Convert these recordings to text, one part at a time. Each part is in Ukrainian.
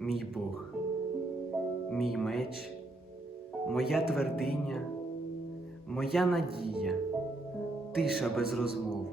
мій Бог, мій меч, моя твердиня, моя надія, тиша без розмов,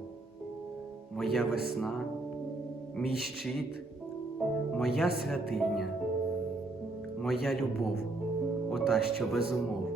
моя весна, мій щит, моя святиня, моя любов, ота, що без умов.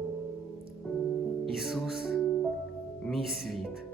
Ісус, мій світ,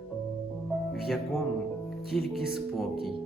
в якому тільки спокій,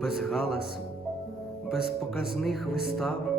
без галасу, без показних вистав,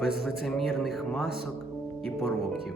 без лицемірних масок і пороків,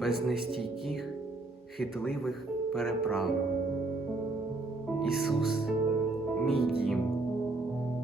без нестійких, хитливих переправ. Ісус, мій дім,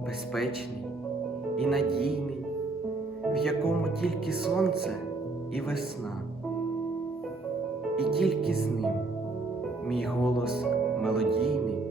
безпечний і надійний, в якому тільки сонце і весна, і тільки з ним мій голос мелодійний,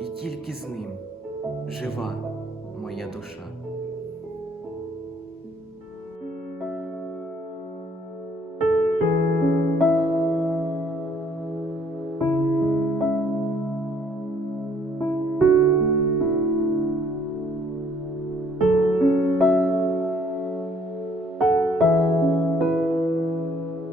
і тільки з ним жива моя душа.